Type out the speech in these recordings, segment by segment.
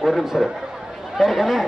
ஒரு நிமிஷம் ஏற்கனவே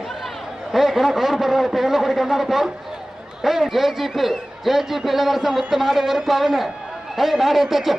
ஏய் கணா கவர் பண்றாங்க இப்ப எல்லாம் குடிக்கிறாங்க போல் ஏய் ஜேஜிபி ஜேஜிபி இளவரசன் முத்து மாடு ஒரு பவுன் ஏய் மாடு எடுத்து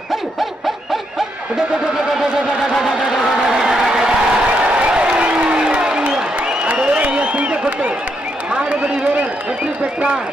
மாடுபடி வீரர் வெற்றி பெற்றார்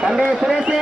தந்தை சுரேஷ்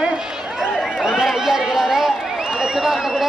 ஐயா இருக்கிறாரு அங்க சிவா கிட்ட கூட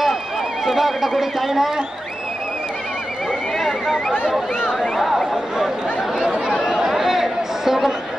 சிவா கிட்ட கூட சைனா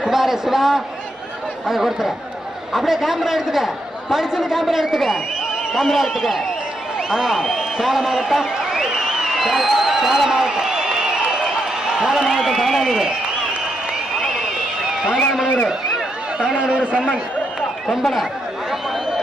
குமார சிவா. அதை கொடுத்துறேன் அப்படியே கேமரா எடுத்துக்க. படிச்சது கேமரா எடுத்துக்க. கேமரா எடுத்துக்க. ஆ சேலம் மாவட்டம். சேல- சேலம் மாவட்டம். சேலம் மாவட்டம் தாண்டானூர் தாண்டானூர் தாண்டானூர் சம்மன் கொம்பன.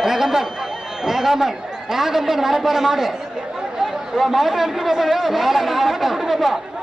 ஏகம்பன். ஏகம்பன். ஏகம்பன் வரப்போற மாடு மாவட்டம் எடுத்து சேலம் மாவட்டம்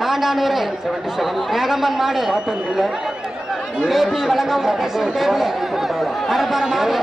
தாண்டானூர். ஏகம்பன் மாடு. வழங்கும் வரப்போற மாடு.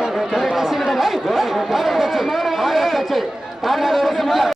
தாண்டானூர்